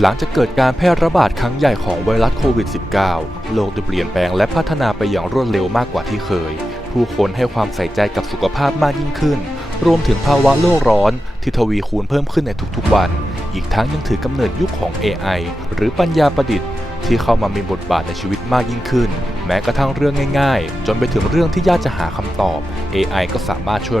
หลังจากเกิดการแพร่ระบาดครั้งใหญ่ของไวรัสโควิด -19 โลกได้เปลี่ยนแปลงและพัฒนาไปอย่างรวดเร็วมากกว่าที่เคย ผู้คนให้ความใส่ใจกับสุขภาพมากยิ่งขึ้น รวมถึงภาวะโลกร้อน ที่ทวีคูณเพิ่มขึ้นในทุกๆวัน อีกทั้งยังถือกำเนิดยุคของ AI หรือปัญญาประดิษฐ์ ที่เข้ามามีบทบาทในชีวิตมากยิ่งขึ้น แม้กระทั่งเรื่องง่ายๆ จนไปถึงเรื่องที่ยากจะหาคำตอบ AI ก็สามารถช่วย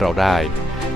เราได้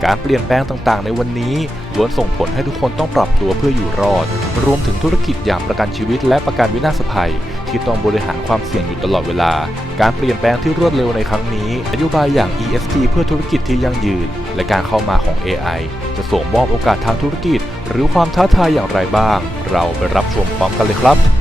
การเปลี่ยนแปลงต่างๆ ในวันนี้ล้วนส่งผลให้ทุกคนต้องปรับตัวเพื่ออยู่รอด รวมถึงธุรกิจอย่างประกันชีวิตและประกันวินาศภัย ที่ต้องบริหารความเสี่ยงอยู่ตลอดเวลา การเปลี่ยนแปลงที่รวดเร็วในครั้งนี้นโยบายอย่าง ESG เพื่อธุรกิจที่ยั่งยืน และการเข้ามาของ AI จะส่งมอบโอกาสทางธุรกิจ หรือความท้าทายอย่างไรบ้าง เราไปรับชมพร้อมกันเลยครับ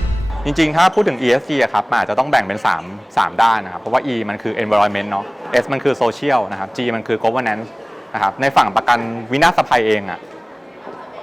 จริงๆ ถ้าพูดถึง ESG อะครับมันอาจจะต้องแบ่งเป็น 3 3 ด้านนะครับ เพราะว่า E มันคือ environment เนาะ S มันคือ social นะครับ G มันคือ governance นะครับ ในฝั่งประกันวินาศภัยเองอะ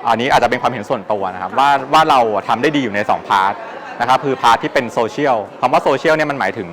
อันนี้อาจจะเป็นความเห็นส่วนตัวนะครับ ว่าว่าเราทำได้ดีอยู่ใน 2 พาร์ทนะครับ คือพาร์ทที่เป็นโซเชียลคำว่าโซเชียลเนี่ยมันหมายถึง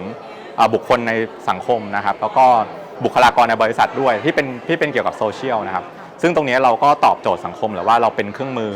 บุคคลในสังคมนะครับ แล้วก็บุคลากรในบริษัทด้วยที่เป็นที่เป็นเกี่ยวกับโซเชียลนะครับ ซึ่งตรงนี้เราก็ตอบโจทย์สังคมหรือว่าเราเป็นเครื่องมือ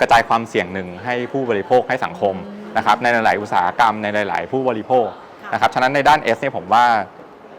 กระจายความเสี่ยงหนึ่งให้ผู้บริโภคให้สังคม นะครับในหลาย ๆ อุตสาหกรรมในหลาย ๆ ผู้บริโภคนะครับฉะนั้นในด้าน S เนี่ยผมว่า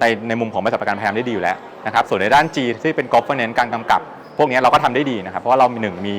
ในในมุมของบริษัทประกันภัยทำได้ดีอยู่แล้วนะครับส่วนในด้าน G ที่เป็น governance การกำกับ พวกนี้เราก็ทำได้ดีนะครับ เพราะว่าเรามีหนึ่งมี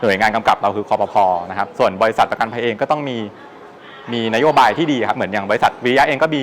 หน่วยงานกำกับเราคือคอปพนะครับส่วนบริษัทประกันภัยเองก็ต้องมีมีนโยบายที่ดีครับเหมือนอย่างบริษัทวิริยะเองก็มี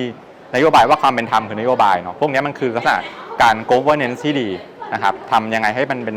นโยบายว่าความเป็นธรรมคือนโยบายเนาะพวกนี้มันคือลักษณะการ governance ที่ดีนะครับทำยังไงให้มันเป็น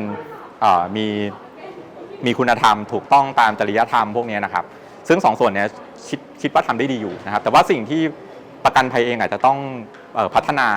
เอ่อมีมีคุณธรรมถูกต้องตามจริยธรรมพวกนี้นะครับ ซึ่งสองส่วนเนี้ยคิดคิดว่าทำได้ดีอยู่นะครับ แต่ว่าสิ่งที่ประกันภัยเองอาจจะต้องออพัฒนา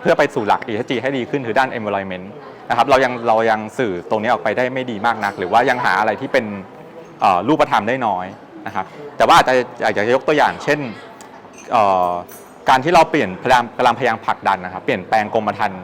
เพื่อไปสู่หลัก ESG ให้ดีขึ้นคือด้าน environment นะครับเรายังเรายังสื่อตรงนี้ออกไปได้ไม่ดีมากนัก หรือว่ายังหาอะไรที่เป็นรูปธรรมได้น้อยนะครับแต่ว่าอาจจะอยากจะยกตัวอย่าง เช่นการที่เราเปลี่ยนพยายามกำลังพยายามผลักดันนะครับ เปลี่ยนแปลงกรมธรรม์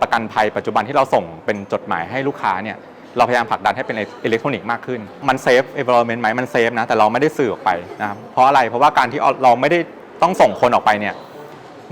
ประกันภัยปัจจุบันที่เราส่งเป็นจดหมายให้ลูกค้าเนี่ย เราพยายามผลักดันให้เป็นอิเล็กทรอนิกส์มากขึ้น มันเซฟ environment ไหมมันเซฟนะแต่เราไม่ได้สื่อออกไปนะครับเพราะอะไรเพราะว่าการที่เราไม่ได้ต้องส่งคนออกไปเนี่ย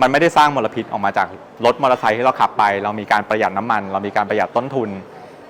มันไม่ได้สร้างมลพิษออกมาจากรถมอเตอร์ไซค์ที่เราขับไป เรามีการประหยัดน้ำมัน เรามีการประหยัดต้นทุน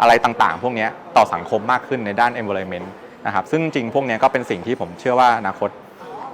อะไรต่างๆ พวกนี้ต่อสังคมมากขึ้นในด้าน environment นะครับซึ่งจริงๆพวกนี้ก็เป็นสิ่งที่ผมเชื่อว่าอนาคต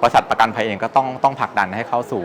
บริษัทประกันภัยเองก็ต้องต้องผลักดันให้เข้าสู่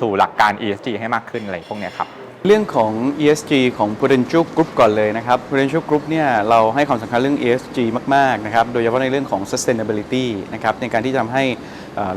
สู่หลักการ ESG ให้มากขึ้นอะไรพวกนี้ครับ เรื่องของ ESG ของ Prudential Group ก่อนเลยนะครับ Prudential Group เนี่ยเราให้ความสำคัญเรื่อง ESG มากๆนะครับ โดยเฉพาะในเรื่องของ sustainability นะครับในการที่จะทำให้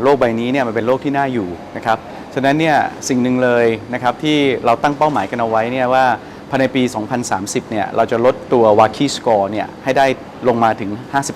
โลกใบนี้เนี่ยมันเป็นโลกที่น่าอยู่นะครับ ฉะนั้นเนี่ยสิ่งหนึ่งเลยนะครับที่เราตั้งเป้าหมายกันเอาไว้เนี่ยว่าภายในปี 2030 เนี่ยเราจะลดตัว WAKI score เนี่ยให้ได้ลงมาถึง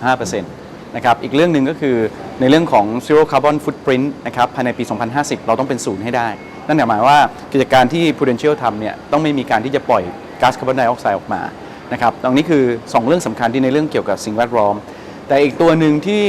55%นะครับ อีกเรื่องหนึ่งก็คือในเรื่องของ zero carbon footprint นะครับภายในปี 2050 เราต้องเป็นศูนย์ให้ได้ นั่นหมายว่ากิจการที่ Prudential ทำเนี่ยต้องไม่มีการที่จะปล่อยก๊าซคาร์บอนไดออกไซด์ออกมานะครับตรงนี้คือ 2 เรื่องสำคัญที่ในเรื่องเกี่ยวกับสิ่งแวดล้อม แต่อีกตัวหนึ่งที่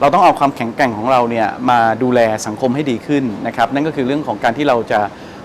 เราต้องเอาความแข็งแกร่งของเราเนี่ยมาดูแลสังคมให้ดีขึ้นนะครับนั่นก็คือเรื่องของการที่เราจะ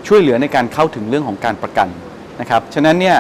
ช่วยเหลือในการเข้าถึงเรื่องของการประกันนะครับฉะนั้นเนี่ย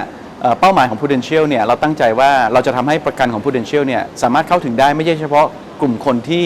เป้าหมายของ Prudential เนี่ยเราตั้งใจว่าเราจะทำให้ประกันของ Prudential เนี่ยสามารถเข้าถึงได้ไม่ใช่เฉพาะกลุ่มคนที่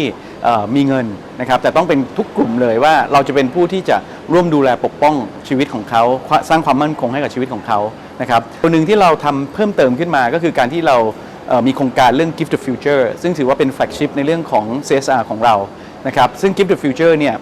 มีเงินนะครับแต่ต้องเป็นทุกกลุ่มเลยว่าเราจะเป็นผู้ที่จะร่วมดูแลปกป้องชีวิตของเขา สร้างความมั่นคงให้กับชีวิตของเขานะครับตัวหนึ่งที่เราทำเพิ่มเติมขึ้นมาก็คือการที่เรามีโครงการเรื่อง Gift the Future ซึ่งถือว่าเป็นแฟลกชิพในเรื่องของ CSR ของเรานะครับซึ่ง Gift the Future เนี่ย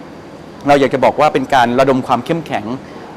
เราอยากจะบอกว่าเป็นการระดมความเข้มแข็ง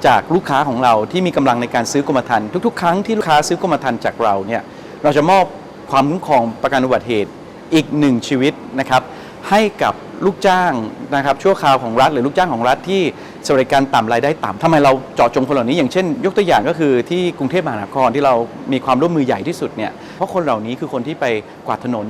จากลูกค้าของเราที่มีกำลังในการซื้อกรมธรรม์ทุกๆ ครั้งที่ลูกค้าซื้อกรมธรรม์จากเราเนี่ยเราจะมอบความคุ้มครองประกันอุบัติเหตุอีกหนึ่งชีวิตนะครับ ให้กับลูกจ้างนะครับชั่วคราวของรัฐ หรือลูกจ้างของรัฐที่สวัสดิการต่ำรายได้ต่ำทำไมเราเจาะจงคนเหล่านี้ อย่างเช่น ยกตัวอย่างก็คือที่กรุงเทพมหานครที่เรามีความร่วมมือใหญ่ที่สุดเนี่ยเพราะคนเหล่านี้คือคนที่ไปกวาดถนน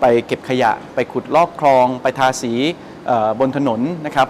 ไปเก็บขยะ ไปขุดลอกคลอง ไปทาสีบนถนนนะครับ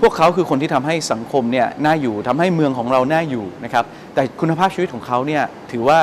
พวกเขาคือคนที่ทำให้สังคมเนี่ยน่าอยู่ทำให้เมืองของเราน่าอยู่นะครับแต่คุณภาพชีวิตของเขาเนี่ยถือว่า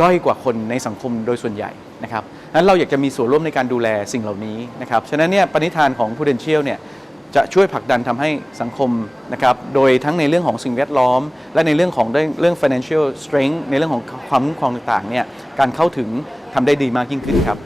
ด้อยกว่าคนในสังคมโดยส่วนใหญ่นะครับ นั้นเราอยากจะมีส่วนร่วมในการดูแลสิ่งเหล่านี้นะครับฉะนั้นเนี่ยปณิธานของ Prudential เนี่ยจะช่วยผลักดันทำให้สังคมนะครับ โดยทั้งในเรื่องของสิ่งแวดล้อม และในเรื่องของเรื่อง financial strength ในเรื่องของความคุ้มครองต่างๆเนี่ยการเข้าถึงทำได้ดีมากยิ่งขึ้นครับ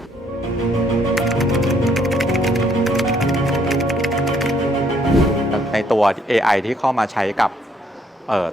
ในตัว AI ที่เข้ามาใช้กับ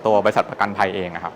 ตัวบริษัทประกันภัยเองนะครับ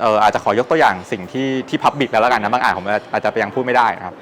เอออาจจะขอยกตัวอย่างสิ่งที่ที่พับบิกแล้วล้วกันนะบางอ่านผมอาจจะยังพูดไม่ได้นะครับ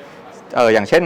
เอออย่างเช่น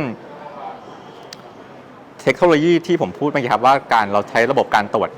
เทคโนโลยีที่ผมพูดเมื่อกี้ครับว่าการเราใช้ระบบการตรวจ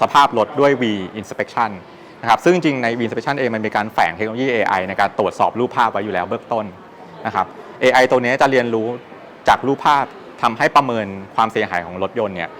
สภาพรถด้วย V inspection นะครับซึ่งจริงใน V inspection เองมันมีการแฝงเทคโนโลยี AI ในการตรวจสอบรูปภาพไว้อยู่แล้วเบื้องต้นนะครับ AI ตัวนี้จะเรียนรู้จากรูปภาพทำให้ประเมินความเสียหายของรถยนต์เนี่ย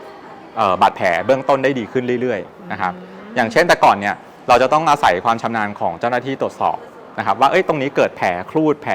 บาดแผลเบื้องต้นได้ดีขึ้นเรื่อยๆนะครับอย่างเช่นแต่ก่อนเนี่ย เราจะต้องอาศัยความชำนาญของเจ้าหน้าที่ตรวจสอบนะครับว่าเอ้ยตรงนี้เกิดแผลครูดแผล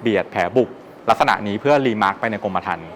เบียดแผลบุกลักษณะนี้เพื่อรีมาร์กไปในกรมธรรม์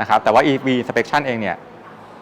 นะครับแต่ว่า EV inspection เองเนี่ย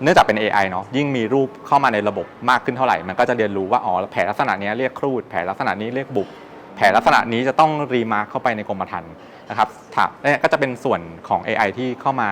เนื่องจากเป็น AI เนาะยิ่งมีรูปเข้ามาในระบบมากขึ้นเท่าไหร่ มันก็จะเรียนรู้ว่าอ๋อแผลลักษณะนี้เรียกครูด แผลลักษณะนี้เรียกบุกแผลลักษณะนี้จะต้องรีมาร์กเข้าไปในกรมธรรม์นะครับถามเนี่ยก็จะเป็นส่วนของ AI ที่เข้ามา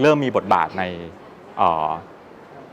เริ่มมีบทบาทใน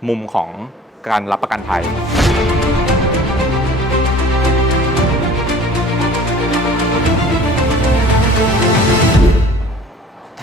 มุมของการรับประกันภัย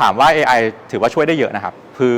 ถามว่า AI ถือว่าช่วยได้เยอะนะครับ คือ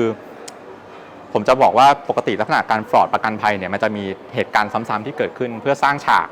ผมจะบอกว่าปกติลักษณะการฟรอดประกันภัยเนี่ยมันจะมีเหตุการณ์ซ้ำๆที่เกิดขึ้น เพื่อสร้างฉาก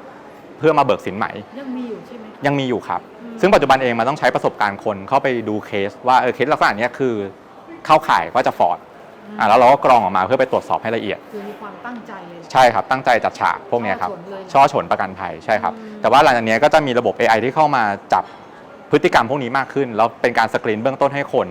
เพื่อมาเบิกสินใหม่ ยังมีอยู่ใช่ไหม ยังมีอยู่ครับอืมซึ่งปัจจุบันเองมันต้องใช้ประสบการณ์คนเข้าไปดูเคส ว่าเออเคสลักษณะเนี้ยคือเข้าข่ายว่าจะฟอร์ดอะแล้วเราก็กรองออกมาเพื่อไปตรวจสอบให้ละเอียด คือมีความตั้งใจเลย ใช่ครับ ตั้งใจจัดฉากพวกเนี้ยครับ ช่อฉนเลยช่อฉนประกันภัยใช่ครับ อืม แต่ว่าหลังจากเนี้ยก็จะมีระบบ AI ที่เข้ามาจับ พฤติกรรมพวกนี้มากขึ้น แล้วเป็นการสกรีนเบื้องต้นให้คน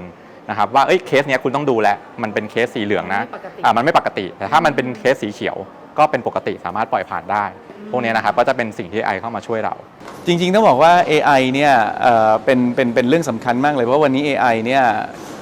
นะครับว่าเอ้ยเคสเนี้ยคุณต้องดูแลวมันเป็นเคสสีเหลืองนะไม่ปกติอ่ามันไม่ปกติ แต่ถ้ามันเป็นเคสสีเขียว ก็เป็นปกติสามารถปล่อยผ่านได้ พวกเนี้ยนะครับก็จะเป็นสิ่งที่ AI เข้ามาช่วยเรา จริงๆต้องบอกว่า AI เนี่ยเอ่อเป็นเป็นเป็นเรื่องสำคัญมากเลย เพราะวันนี้ AI เนี่ย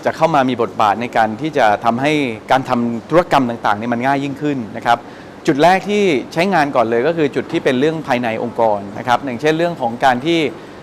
จะเข้ามามีบทบาทในการที่จะทำให้การทำธุรกรรมต่างๆเนี่ยมันง่ายยิ่งขึ้นนะครับจุดแรกที่ใช้งานก่อนเลยก็คือจุดที่เป็นเรื่องภายในองค์กรนะครับอย่างเช่นเรื่องของการที่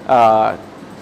เอ่อ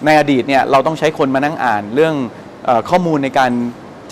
ในอดีตเนี่ยเราต้องใช้คนมานั่งอ่านเรื่องเออข้อมูลในการ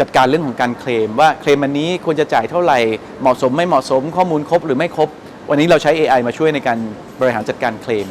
จัดการเรื่องของการเคลมว่าเคลมอันนี้ควรจะจ่ายเท่าไหร่เหมาะสมไม่เหมาะสมข้อมูลครบหรือไม่ครบ วันนี้เราใช้ AI มาช่วยในการบริหารจัดการเคลม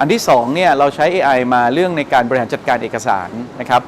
อันที่2เนี่ยเราใช้ AI มาเรื่องในการบริหารจัดการเอกสารนะครับ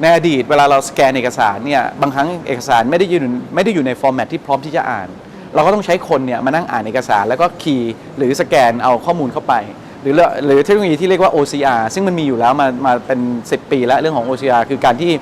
ในอดีตเวลาเราสแกนเอกสารเนี่ยบางครั้งเอกสารไม่ได้อยู่ไม่ได้อยู่ในฟอร์แมตที่พร้อมที่จะอ่าน เราก็ต้องใช้คนเนี่ยมานั่งอ่านเอกสารแล้วก็คีย์หรือสแกนเอาข้อมูลเข้าไป หรือหรือเทคโนโลยีที่เรียกว่า OCR ซึ่งมันมีอยู่แล้วมามาเป็น 10 ปีแล้วเรื่องของ OCR คือการที่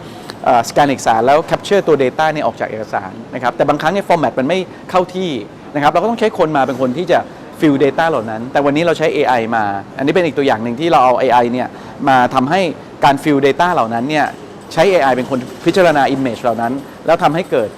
สแกนเอกสารแล้วแคปเจอร์ตัว Data เนี่ยออกจากเอกสารนะครับแต่บางครั้งเนี่ยฟอร์แมตมันไม่เข้าที่นะครับเราก็ต้องใช้คนมาเป็นคนที่จะฟิล Data เหล่านั้น แต่วันนี้เราใช้ AI มา อันนี้เป็นอีกตัวอย่างหนึ่งที่เราเอา AI เนี่ยมาทำให้การฟิล Data เหล่านั้นเนี่ยใช้ AI เป็นคนพิจารณา Image เหล่านั้น แล้วทำให้เกิด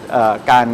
การ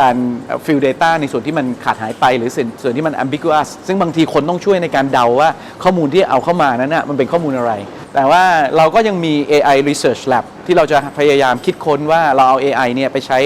การฟิล Data ในส่วนที่มันขาดหายไป หรือส่วนที่มัน ambiguous ซึ่งบางทีคนต้องช่วยในการเดาว่าข้อมูลที่เอาเข้ามานั้นนะมันเป็นข้อมูลอะไร แต่ว่าเราก็ยังมี AI Research Lab ที่เราจะพยายามคิดค้นว่าเราเอา AI เนี่ยไปใช้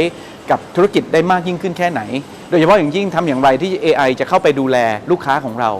กับธุรกิจได้มากยิ่งขึ้นแค่ไหน โดยเฉพาะอย่างยิ่งทำอย่างไรที่ AI จะเข้าไปดูแลลูกค้าของเรา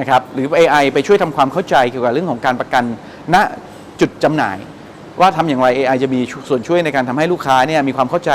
นะครับหรือ AI ไปช่วยทำความเข้าใจเกี่ยวกับเรื่องของการประกันณจุดจำหน่าย ว่าทำอย่างไร AI จะมีส่วนช่วยในการทำให้ลูกค้าเนี่ยมีความเข้าใจ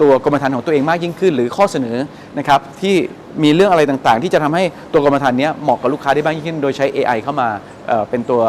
ตัวกรมธรรม์ของตัวเองมากยิ่งขึ้น หรือข้อเสนอนะครับที่มีเรื่องอะไรต่างๆ ที่จะทำให้ตัวกรมธรรม์เนี้ยเหมาะกับลูกค้าได้มากยิ่งขึ้น โดยใช้ AI เข้ามาเเป็นตัว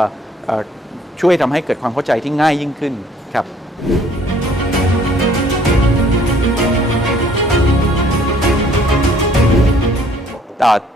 ช่วยทำให้เกิดความเข้าใจที่ง่ายยิ่งขึ้นครับ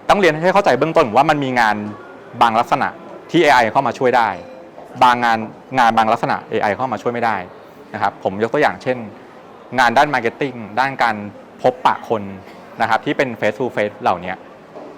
ต้องเรียนให้เข้าใจเบื้องต้นว่ามันมีงานบางลักษณะที่ AI เข้ามาช่วยได้ บางงานงานบางลักษณะ AI เข้ามาช่วยไม่ได้นะครับผมยกตัวอย่างเช่น งานด้านมาร์เก็ตติ้งด้านการพบปะคนนะครับที่เป็น face to face เหล่านี้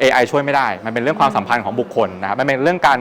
AI ช่วยไม่ได้ มันเป็นเรื่องความสัมพันธ์ของบุคคลนะครับมันเป็นเรื่องการ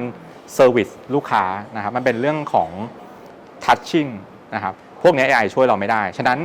เซอร์วิสลูกค้านะครับมันเป็นเรื่องของ touching นะครับพวกนี้ AI ช่วยเราไม่ได้ ฉะนั้น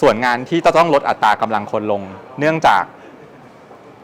ส่วนงานที่จะต้องลดอัตรากำลังคนลง เนื่องจาก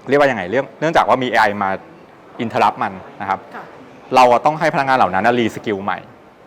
เรียกว่ายังไงเรื่องเนื่องจากว่ามี AI มาอินเทอร์รับมันนะครับ เราอะต้องให้พนักงานเหล่านั้นรีสกิลใหม่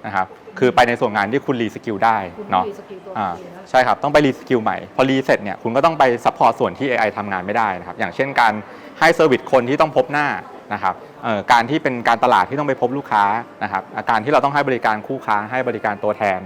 นะครับคือไปในส่วนงานที่คุณรีสกิลได้คุณเนาะ มีสกิลตัวอ่าเองแล้วใช่ครับต้องไปรีสกิลใหม่ พอรีเสร็จเนี่ยคุณก็ต้องไปซัพพอร์ตส่วนที่ AI ทำงานไม่ได้นะครับอย่างเช่นการให้เซอร์วิสคนที่ต้องพบหน้านะครับเอ่อการที่เป็นการตลาดที่ต้องไปพบลูกค้านะครับอาการที่เราต้องให้บริการคู่ค้าให้บริการตัวแทน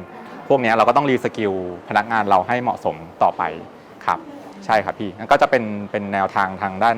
พวกเนี้ยเราก็ต้องรีสกิลพนักงานเราให้เหมาะสมต่อไปครับใช่ครับพี่นั่นก็จะเป็นเป็นแนวทางทางด้าน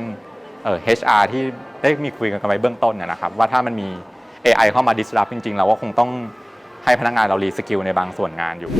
เอ่อ HR ที่ได้มีคุยกันไว้เบื้องต้นเนยนะครับว่าถ้ามันมี AI เข้ามา disrupt จริงๆ เราก็คงต้องให้พนักงานเรารีสกิลในบางส่วนงานอยู่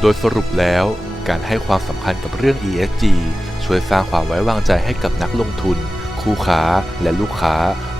โดยสรุปแล้วการให้ความสำคัญกับเรื่อง ESG ช่วยสร้างความไว้วางใจให้กับนักลงทุน คู่ค้าและลูกค้า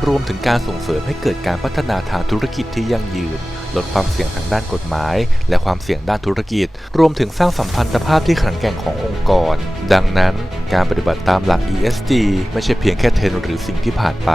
รวมถึงการส่งเสริมให้เกิดการพัฒนาทางธุรกิจที่ยั่งยืน ลดความเสี่ยงทางด้านกฎหมาย และความเสี่ยงด้านธุรกิจ รวมถึงสร้างสัมพันธภาพที่แข็งแกร่งขององค์กร ดังนั้น การปฏิบัติตามหลัก ESG ไม่ใช่เพียงแค่เทรนหรือสิ่งที่ผ่านไป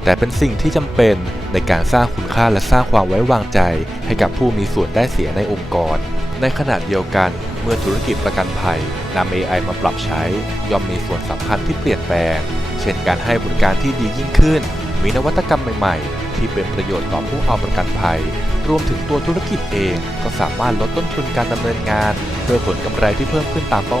แต่เป็นสิ่งที่จำเป็นในการสร้างคุณค่าและสร้างความไว้วางใจ ให้กับผู้มีส่วนได้เสียในองค์กร ในขณะเดียวกันเมื่อธุรกิจประกันภัยนำ AI มาปรับใช้ ย่อมมีส่วนสำคัญที่เปลี่ยนแปลง เช่นการให้บริการที่ดียิ่งขึ้น มีนวัตกรรมใหม่ ๆ ที่เป็นประโยชน์ต่อผู้เอาประกันภัย รวมถึงตัวธุรกิจเองก็สามารถลดต้นทุนการดำเนินงาน เพื่อผลกำไรที่เพิ่มขึ้นตามเป้า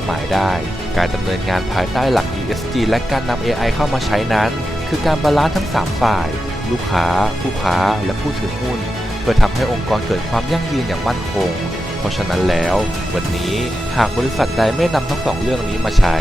หมายได้ การดำเนินงานภายใต้หลัก ESG และการนำ AI เข้ามาใช้นั้น คือการบาลานซ์ทั้ง 3 ฝ่าย ลูกค้า ผู้ค้า และผู้ถือหุ้น เพื่อทำให้องค์กรเกิดความยั่งยืนอย่างมั่นคง เพราะฉะนั้นแล้ว วันนี้หากบริษัทใดไม่นำทั้งสองเรื่องนี้มาใช้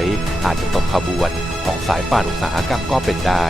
อาจจะตกขบวนของสายป่านอุตสาหกรรมก็เป็นได้